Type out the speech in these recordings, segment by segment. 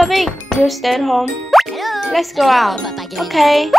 Peppa Pig, you stay at home. Hello. Let's go out. Okay.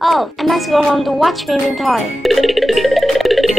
Oh, I must go home to watch BimBim Toy.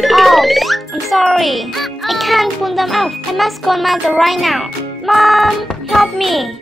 Oh, I'm sorry. I can't pull them off. I must call mother right now. Mom, help me.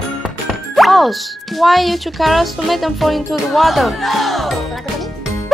Oh, why you too careless to make them fall into the water?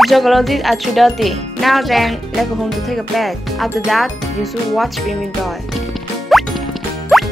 Your clothes are too dirty. Now then, let's go home to take a bath. After that, you should watch swimming toy.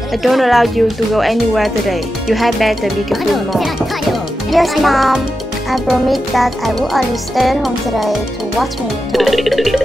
I don't allow you to go anywhere today. You had better be careful more. Yes, Mom. I promise that I will always stay at home today to watch BimBim Toy.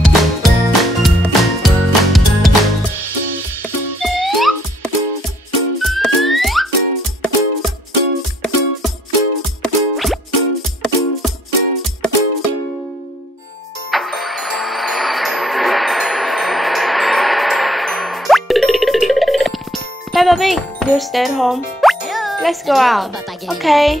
Hey, baby, you stay at home. Hello. Let's go out. Okay.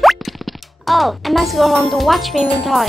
Oh, I must go home to watch Baby Toy.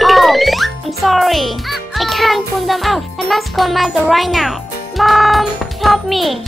oh, I'm sorry. I can't pull them out. I must call mother right now. Mom, help me.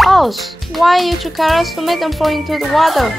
Oh, why you two carrots to make them fall into the water?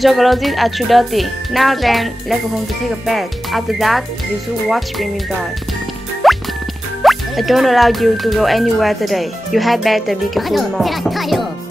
Chocolate at 3.30. Now then, let's go home to take a bath. After that, you should watch Baby Toy. I don't allow you to go anywhere today. You had better be careful Mom.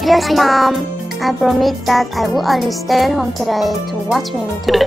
Yes, Mom. I promise that I will only stay at home today to watch him talk.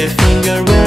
middle finger